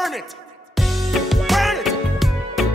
burn it. Burn it.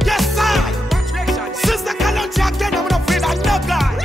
Yes, sir. Sizzla Kalonji again, I'm not afraid of no guy.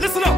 Listen up.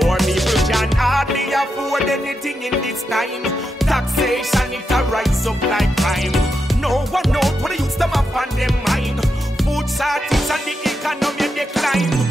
Poor people can hardly afford anything in this time. Taxation it a rise up like crime. No one knows what the youths them up on them mind. Food shortage and the economy decline.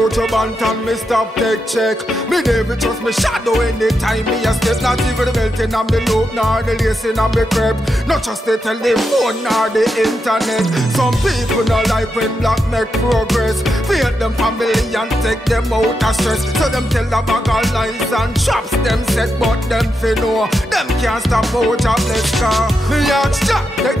To Bantam, me stop take check. Me never trust me shadow anytime me a step. Not even the belting on me loop, nor the lacing on me crepe. Not just the phone nor the internet. Some people not like when black make progress. Fear them family and take them out of stress. So them tell a bag of lies and traps them set, but them fi know them can't stop out of bless car. Me ask Jack, take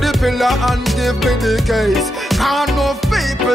the pillar and give me the case. Can't no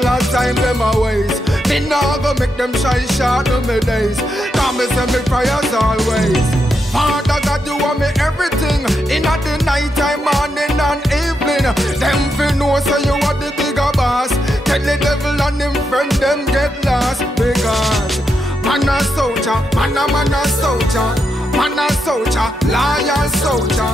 and time them a waste. Me nah go make them shy short of me days. Come me send me prayers always. Father God, you want me everything. In the night time, morning and evening. Them fi know say you are the bigger boss. Tell the devil and him friend them get lost because man a soldier, man a man a soldier, man a soldier, lion soldier,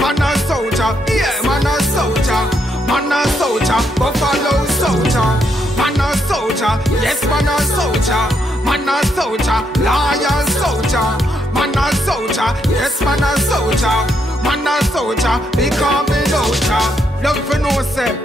man a soldier, yeah man a soldier, man a soldier, buffalo soldier. Man a soldier, yes man a soldier. Man a soldier, lion soldier. Man a soldier, yes man a soldier. Man a soldier, become me soldier. Don't for no say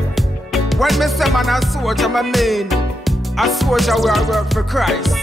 When me say man a soldier, me mean A soldier where work for Christ.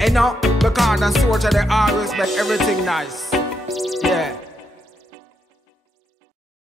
You know, because a soldier they always make everything nice. Yeah